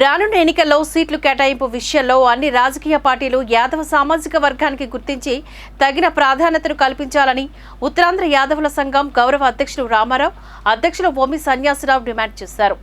రానున్న ఎన్నికల్లో సీట్లు కేటాయింపు విషయంలో అన్ని రాజకీయ పార్టీలు యాదవ సామాజిక వర్గానికి గుర్తించి తగిన ప్రాధాన్యతను కల్పించాలని ఉత్తరాంధ్ర యాదవుల సంఘం గౌరవ అధ్యక్షులు రామారావు అధ్యక్షులు ఓమి సన్యాసరావు డిమాండ్ చేశారు.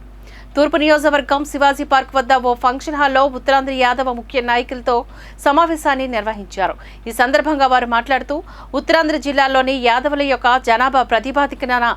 తూర్పు నియోజకవర్గం శివాజీ పార్క్ వద్ద ఓ ఫంక్షన్ హాల్లో ఉత్తరాంధ్ర యాదవ ముఖ్య నాయకులతో సమావేశాన్ని నిర్వహించారు. ఈ సందర్భంగా వారు మాట్లాడుతూ ఉత్తరాంధ్ర జిల్లాలోని యాదవుల యొక్క జనాభా ప్రతిపాదికన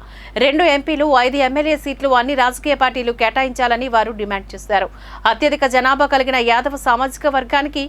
రెండు ఎంపీలు ఐదు ఎమ్మెల్యే సీట్లు అన్ని రాజకీయ పార్టీలు కేటాయించాలని వారు డిమాండ్ చేశారు. అత్యధిక జనాభా కలిగిన యాదవ సామాజిక వర్గానికి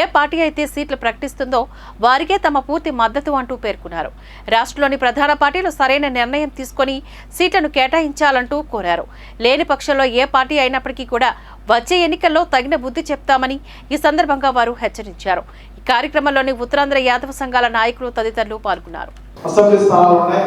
ఏ పార్టీ అయితే సీట్లు ప్రకటిస్తుందో వారికే తమ పూర్తి మద్దతు అంటూ పేర్కొన్నారు. రాష్ట్రంలోని ప్రధాన పార్టీలు సరైన నిర్ణయం తీసుకొని సీట్లను కేటాయించాలంటూ కోరారు. లేని పక్షంలో ఏ పార్టీ అయినప్పటికీ కూడా వచ్చే ఎన్నికల్లో తగిన బుద్ధి చెప్తామని ఈ సందర్భంగా వారు హెచ్చరించారు. ఈ కార్యక్రమంలోని ఉత్తరాంధ్ర యాదవ సంఘాల నాయకులు తదితరులు పాల్గొన్నారు. అసెంబ్లీ స్థానాలు ఉన్నాయి.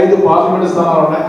ఐదు పార్లమెంట్ స్థానాలు ఉన్నాయి.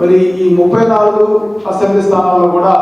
మరి ఈ ముప్పై నాలుగు అసెంబ్లీ స్థానాల్లో కూడా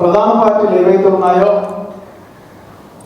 ప్రధాన పార్టీలు ఏవైతే ఉన్నాయో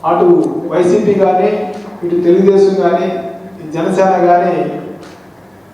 అటు వైసీపీ కానీ ఇటు తెలుగుదేశం కానీ జనసేన కానీ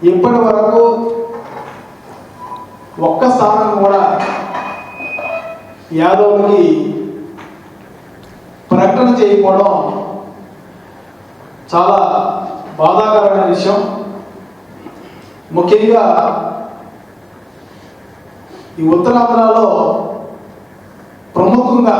ఇప్పటి వరకు ఒక్క స్థానం కూడా యాదవ్కి ప్రకటన చేయకపోవడం చాలా బాధాకరమైన విషయం. ముఖ్యంగా ఈ ఉత్తరాంధ్రలో ప్రముఖంగా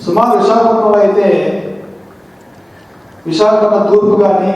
సుమారు విశాఖపట్నంలో అయితే విశాఖపట్నం తూర్పు కానీ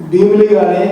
భీమిలి కానీ